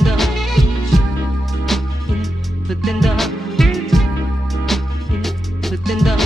Pretender Pretender Pretender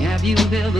Have you ever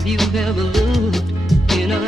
Have you ever looked in a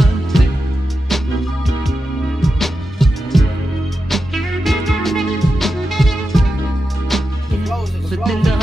Pretender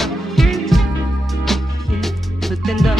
Pretender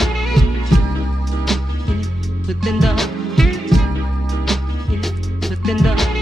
Pretender Pretender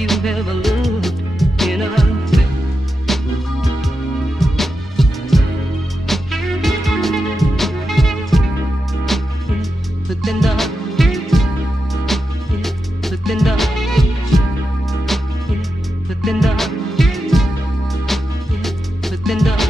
You have you ever looked in a Pretender Pretender Pretender Pretender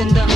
than the